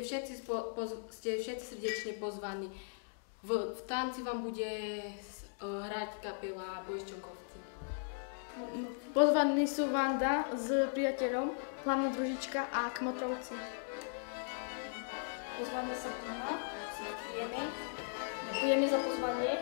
ste všetci, spo, poz, ste všetci srdečne pozvaní. V, v tanci vám bude uh, hrať kapela Bojščokovci. Pozvaní sú Vanda s priateľom, hlavná družička a kmotrovci. Pozvaní sa Tuma, ďakujeme. Ďakujeme za pozvanie.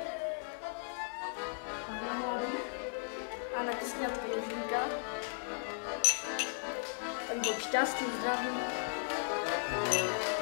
Na mladých a na kysňatku Ježinka. Tak bol šťastný, zdravý. Thank you.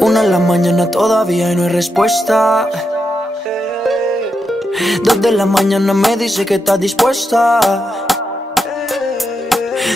Una en la mañana todavía y no hay respuesta. Dos de la mañana me dice que está dispuesta.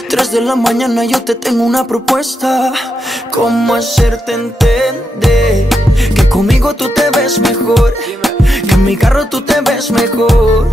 Tres de la mañana yo te tengo una propuesta. ¿Cómo hacerte entender que conmigo tú te ves mejor? Que en mi carro tú te ves mejor.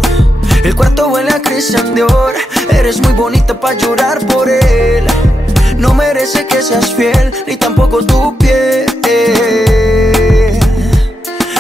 El cuarto huele a Christian Dior. Eres muy bonita para llorar por él. No merece que seas fiel, ni tampoco tu piel.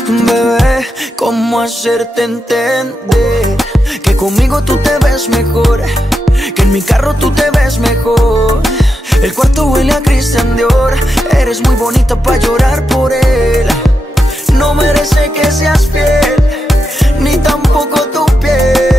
Bebé, ¿cómo hacerte entender que conmigo tú te ves mejor? Que en mi carro tú te ves mejor. El cuarto huele a Christian Dior. Eres muy bonita para llorar por él. No merece que seas fiel, ni tampoco tu piel.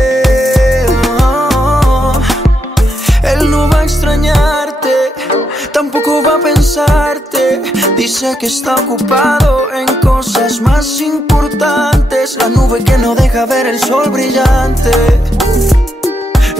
Tampoco va a pensarte. Dice que está ocupado en cosas más importantes. La nube que no deja ver el sol brillante.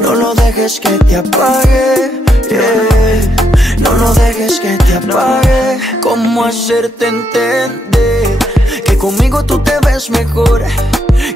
No lo dejes que te apague. No lo dejes que te apague. ¿Cómo hacerte entender que conmigo tú te ves mejor?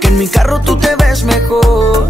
Que en mi carro tú te ves mejor.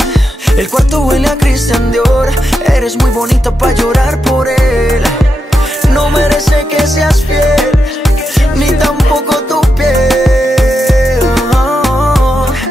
El cuarto huele a Christian Dior. Eres muy bonita para llorar por él. No merece que seas fiel, ni tampoco tu piel.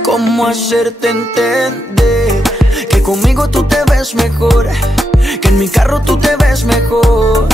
¿Cómo hacerte entender que conmigo tú te ves mejor? Que en mi carro tú te ves mejor.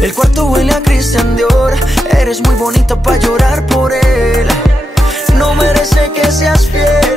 El cuarto huele a Christian Dior. Eres muy bonita para llorar por él. No merece que seas fiel,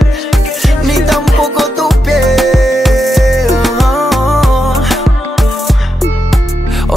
ni tampoco tu piel.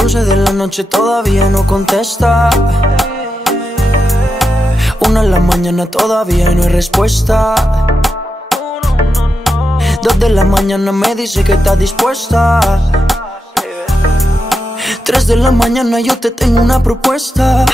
11 de la noche todavía no contesta. Una en la mañana todavía no hay respuesta. Dos de la mañana me dice que está dispuesta. Tres de la mañana yo te tengo una propuesta.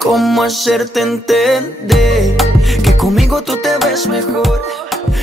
¿Cómo hacerte entender que conmigo tú te ves mejor?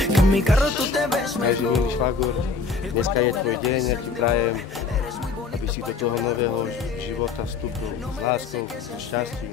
Que en mi carro tú te ves mejor. Si do toho nového života vstúpil s láskou, s šťastím,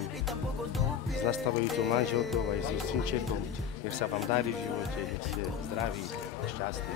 s nastavujúcou manželkou aj so synčekom. Nech sa vám darí v živote, nech ste zdraví šťastní.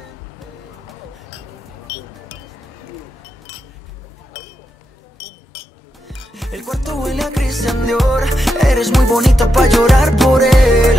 El cuarto huele a Christian Dior. Eres muy bonita para llorar por él.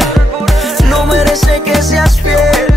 No merece que seas fiel,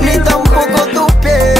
ni tampoco tu piel.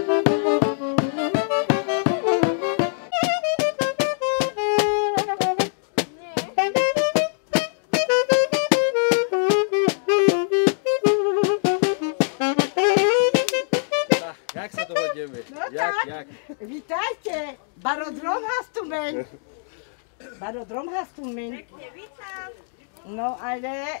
No ale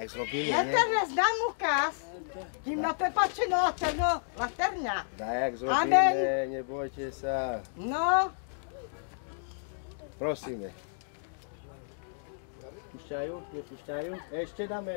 Jak zrobili, ja nie? teraz dám ukaz. Tím na pepačino, no, laterňa. Daj, jak Amen. zrobíme, nebojte sa. No, Prosíme. Pušťajú? Nepúšťajú? Ešte dáme.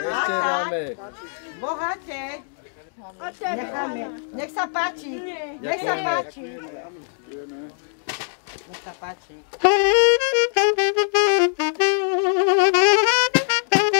Ešte dáme. bohate. Necháme. Nech sa páči. Nech sa Ďakujeme. páči. Nech um sapatinho.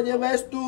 Prišli sme po nevestu.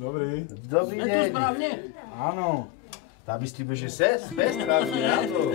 Dobrý. Dobrý deň. Áno. Tá myslíme, že se, sme správne, áno.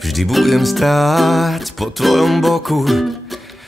Vždy budem stáť po tvojom boku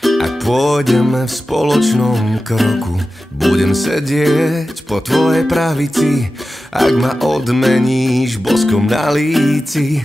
Ak pôjdeme v spoločnom kroku Budem sedieť po tvojej pravici. Ak ma odmeníš boskom na líci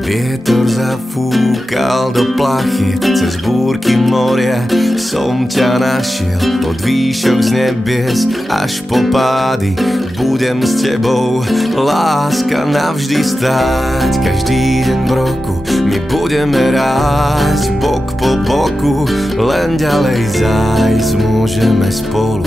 Vietor zafúkal do plachiet Cez búrky moria som ťa našiel. Od výšok z nebies až po pády Budem s tebou. Láska navždy stáť Každý deň v roku my budeme rásť bok po boku Len ďalej zájsť môžeme spolu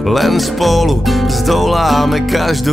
Len spolu zdoláme každú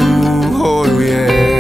horu yeah.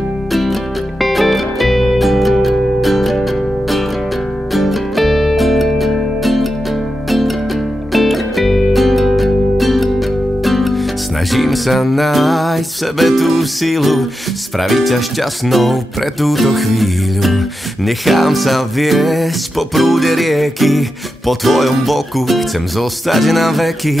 Sa nájsť v sebe tú silu Spraviť ťa šťastnou pre túto chvíľu Nechám sa viesť po prúde rieky Po tvojom boku chcem zostať na veky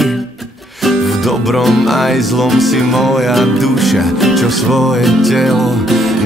v dobrom aj zlom si moja duša, čo svoje telo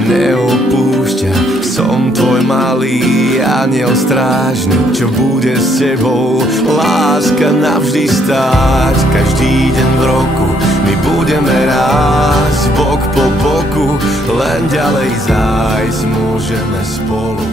neopúšťa. Som tvoj malý aniel strážny, čo bude s tebou láska navždy stáť. Každý deň v roku my budeme rásť bok po boku, len ďalej zájsť môžeme spolu.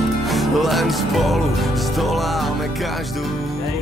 Len spolu zdoláme každú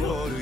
horu.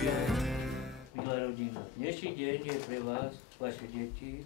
milá rodina. Dnešný deň je pre vás, vaše deti,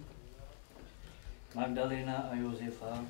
Magdalena a Jozefa,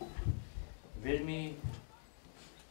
veľmi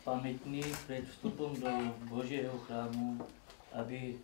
pamätný pred vstupom do Božieho chrámu, aby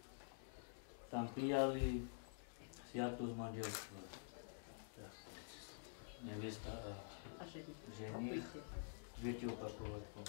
tam prijali sviatosť manželstva. Nevesta a ženy, viete opakovať po.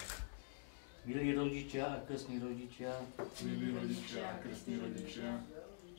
Milí rodičia a krstní rodičia, Milí rodičia a krstní rodičia,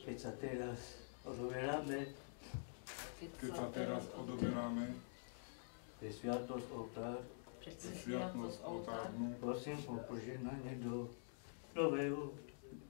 keď sa teraz odoberáme. Keď sa teraz odoberáme. Pre sviatosť oltár, pre sviatnosť oltárnu, prosím o požehnanie do nového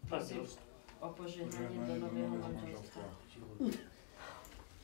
manželstva. o požehnanie do nového manželstva.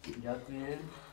Ďakujem.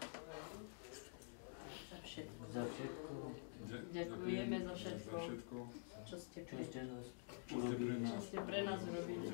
Za všetko, Ďa- Ďakujeme za všetko. Za všetko, Čo ste čo pre, ste nás čo ste pre urobili. čo nás ste pre nás urobili.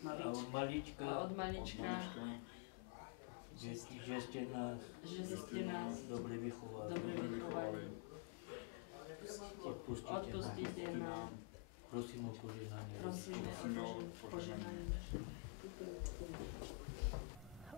A od malička, od malička, že, že ste nás že ste nás dobre vychovali. dobre vychovali. Odpustite, Odpustite nám. nám. Prosím o požehnanie. Prosíme o požehnanie.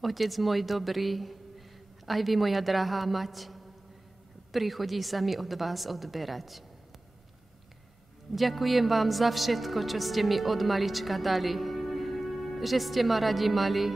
Otec môj dobrý, aj vy, moja drahá mať, prichodí sa mi od vás odberať. Ďakujem vám za všetko, čo ste mi od malička dali, že ste ma radi mali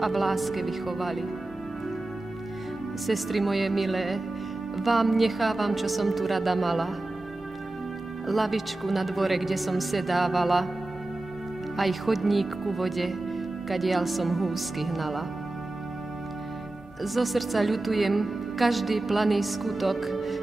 a v láske vychovali. Sestry moje milé, vám nechávam, čo som tu rada mala. Lavičku na dvore, kde som sedávala, aj chodník ku vode, kadiaľ som húsky hnala. Zo srdca ľutujem každý planý skutok,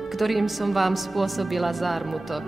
ktorým som vám spôsobila zármutok.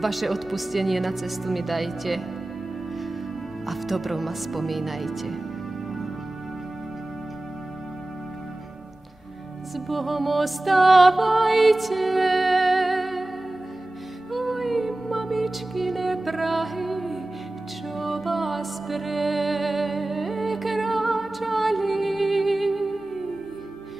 Vaše odpustenie na cestu mi dajte a v dobrom ma spomínajte. S Bohom ostávajte.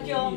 Tadzią,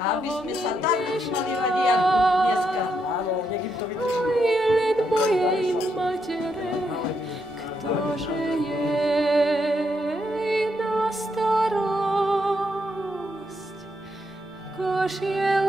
abyśmy satanów malowali jak niebieska. Ile mojej maciery, którzy jej na starość, kosz jej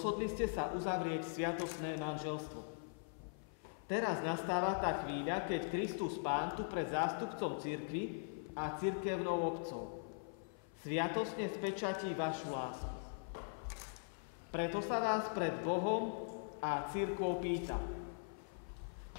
Rozhodli ste sa uzavrieť sviatosné manželstvo. Teraz nastáva tá chvíľa, keď Kristus Pán tu pred zástupcom cirkvy a cirkevnou obcov sviatosne spečatí vašu lásku. Preto sa vás pred Bohom a cirkvou pýta.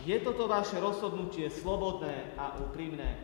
Je toto vaše rozhodnutie slobodné a úprimné?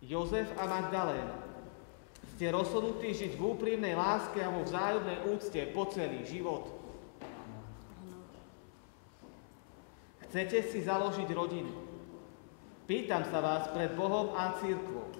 Jozef a Magdaléna ste rozhodnutí žiť v úprimnej láske a vo vzájomnej úcte po celý život. Chcete si založiť rodinu? Pýtam sa vás pred Bohom a církvou.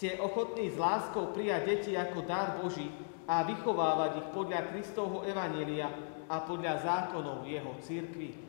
Ste ochotní s láskou prijať deti ako dar Boží a vychovávať ich podľa Kristovho Evanielia a podľa zákonov jeho církvy?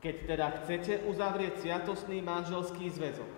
Keď teda chcete uzavrieť sviatostný manželský zväzok,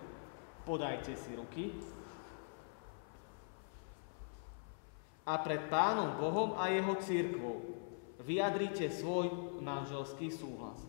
podajte si ruky a pred Pánom Bohom a jeho církvou vyjadrite svoj manželský súhlas.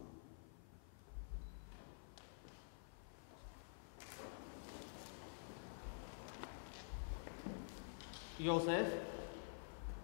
Jozef,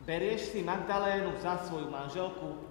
berieš si Magdalénu za svoju manželku?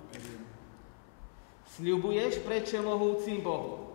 Sľubuješ pred všemohúcim Bohom,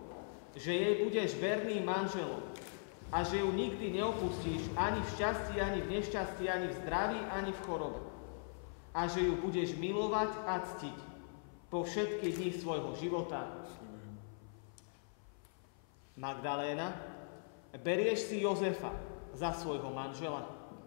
že jej budeš verný manželom a že ju nikdy neopustíš ani v šťastí, ani v nešťastí, ani v zdraví, ani v chorobe. A že ju budeš milovať a ctiť po všetky dni svojho života. Magdaléna, berieš si Jozefa za svojho manžela.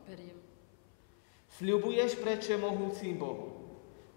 Beriem. Sľubuješ pred všemohúcim Bohom,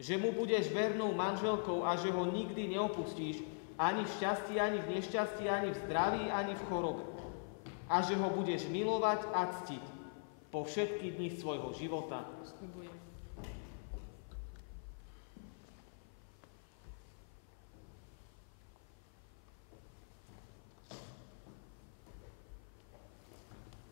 že mu budeš vernou manželkou a že ho nikdy neopustíš ani v šťastí, ani v nešťastí, ani v zdraví, ani v chorobe. A že ho budeš milovať a ctiť po všetky dni svojho života.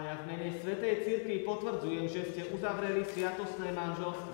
A ja v mene Svetej Církvy potvrdzujem, že ste uzavreli sviatosné manželstvo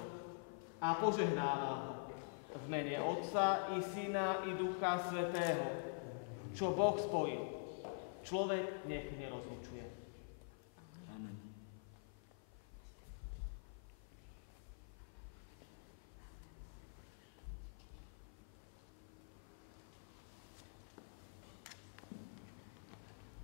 a požehnávam ho v mene Otca i Syna i Ducha Svetého, čo Boh spojil. Človek nech nerozlučuje. Amen.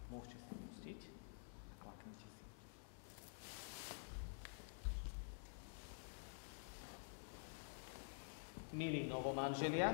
Môžete sa pustiť. Klaknite si. Milí novomanželia,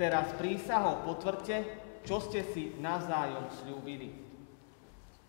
teraz prísahou potvrďte, čo ste si navzájom slúbili.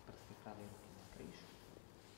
Prsty pravej ruky na kríž.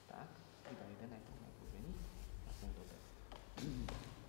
Tak, iba jeden aj. A dobre.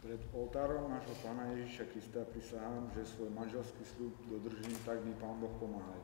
Pred oltárom nášho Pána Ježiša Krista prisahám, že svoj manželský sľub dodržím, tak mi Pán Boh pomáhaj.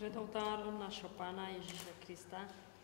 Pred oltárom nášho pána Ježiša Krista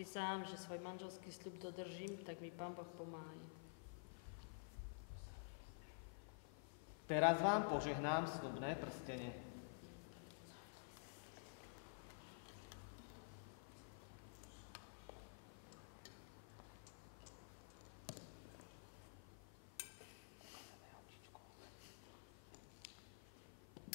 prisahám, že svoj manželský sľub dodržím, tak mi Pán Boh pomáhaj. Teraz vám požehnám snubné prstenie.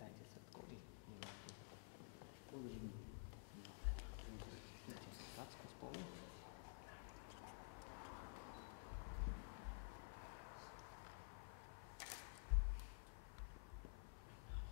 Dajte srdko vy.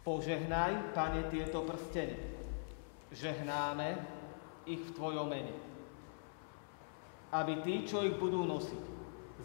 Požehnaj, Pane, tieto prstene. Žehnáme ich v Tvojom mene. Aby tí, čo ich budú nosiť,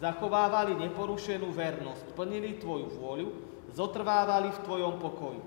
zachovávali neporušenú vernosť, plnili Tvoju vôľu, zotrvávali v Tvojom pokoji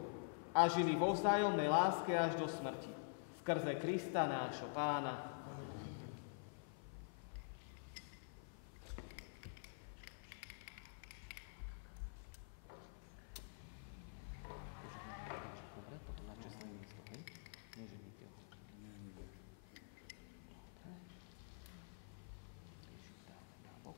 a žili vo vzájomnej láske až do smrti. Skrze Krista nášho Pána.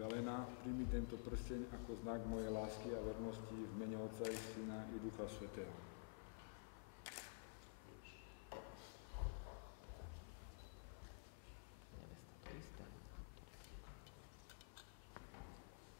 Magdalena, príjmi tento prsteň ako znak mojej lásky a vernosti v mene Otca i Syna i Ducha Svetého.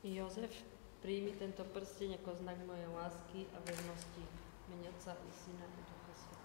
Jozef, príjmi tento prsteň ako znak mojej lásky a vernosti. V mene Otca i Syna i Ducha Svetého.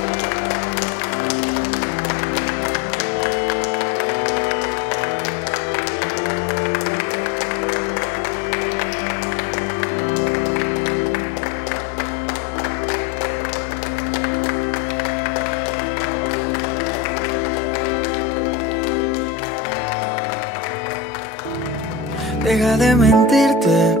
Deja de mentirte.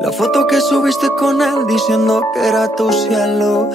La foto que subiste con él diciendo que era tu cielo.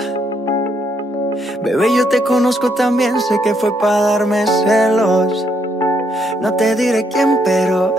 Bebé, yo te conozco también, sé que fue para darme celos. No te diré quién, pero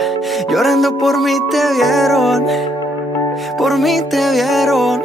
llorando por mí te vieron. Por mí te vieron.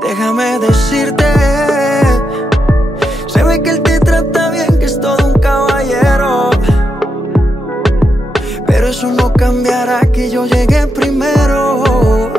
Déjame decirte. eso no cambiará que yo llegué primero.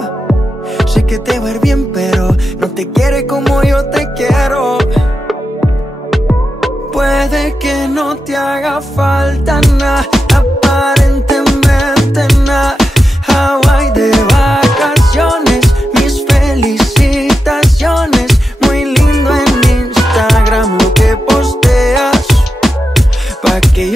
Sé que te va a ir bien, pero no te quiere como yo te quiero. Puede que no te haga falta nada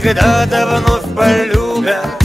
когда-то вновь полюбят.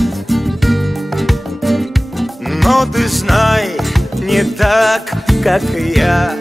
Но ты знай, не так, как я.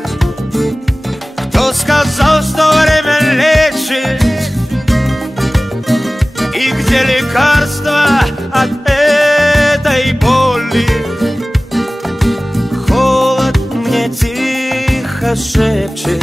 Кто сказал, что время лечит? И где лекарство от этой боли? Холод мне тихо шепчет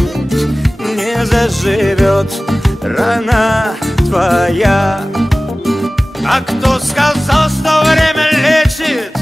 Не заживет рана твоя. А кто сказал, что время лечит?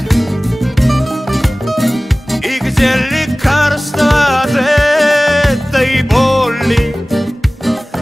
И где лекарство от этой боли?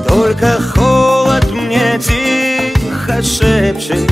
Только холод мне тихо шепчет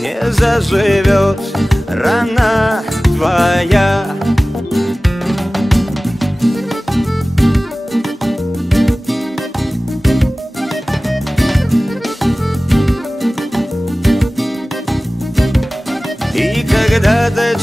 Не заживет рана твоя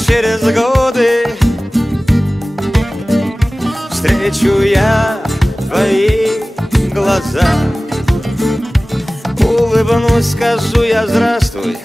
через годы. Встречу я твои глаза. Улыбнусь, скажу я здравствуй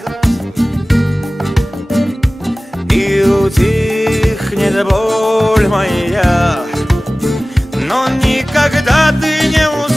И утихнет боль моя. Но никогда ты не узнаешь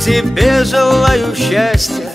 тебе желаю счастья.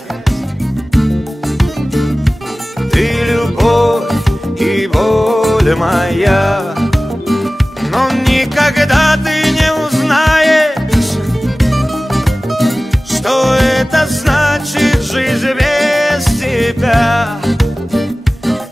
Ты любовь и боль моя Но никогда ты не узнаешь Что это значит жить без тебя.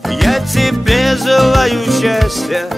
Я тебе желаю счастья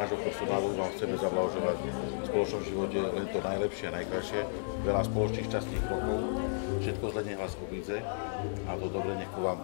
nášho personálu vám chceme zablahoželať v spoločnom živote len to najlepšie a najkrajšie, veľa spoločných šťastných rokov, všetko zle nech vás obíde a to dobre nech vám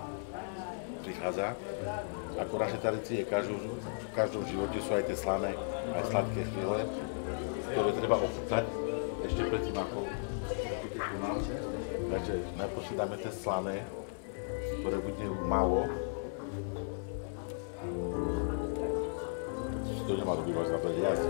prichádza. Ako naše tradície každú, v každom živote sú aj tie slané, aj sladké chvíle, ktoré treba ochutnať ešte predtým, ako. Takže najprv si dáme tie slané, ktoré bude málo. ma lubi można powiedzieć jazdy.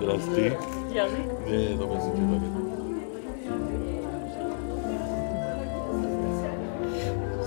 Teraz ty? Jazdy? Nie, to będzie ciekawe.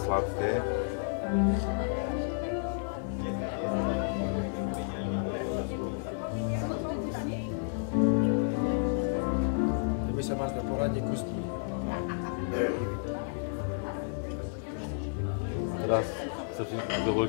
Sladkie.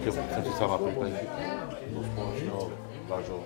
Qué ça ça va plus tard. Nos poncho, bajo.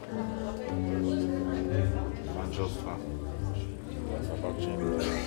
Manjosta. Essa parte.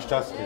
Anlaşacağız.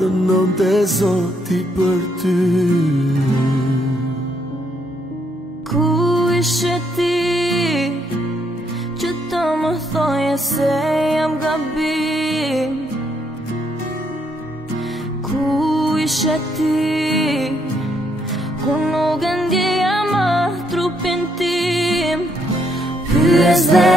Dënon të zoti për ty